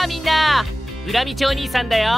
やあみんな。裏道お兄さんだよ。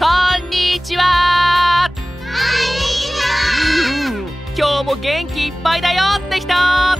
こんにちは。こんにちは。今日も元気いっぱいだよって人。は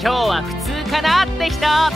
今日は普通かなって人。は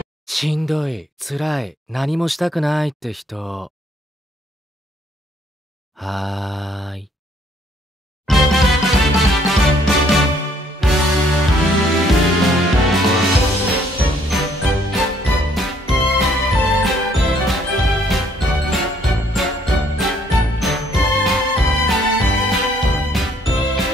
い。しんどい、辛い、何もしたくないって人。はー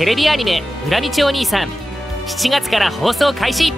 テレビアニメ「裏道お兄さん」7月から放送開始。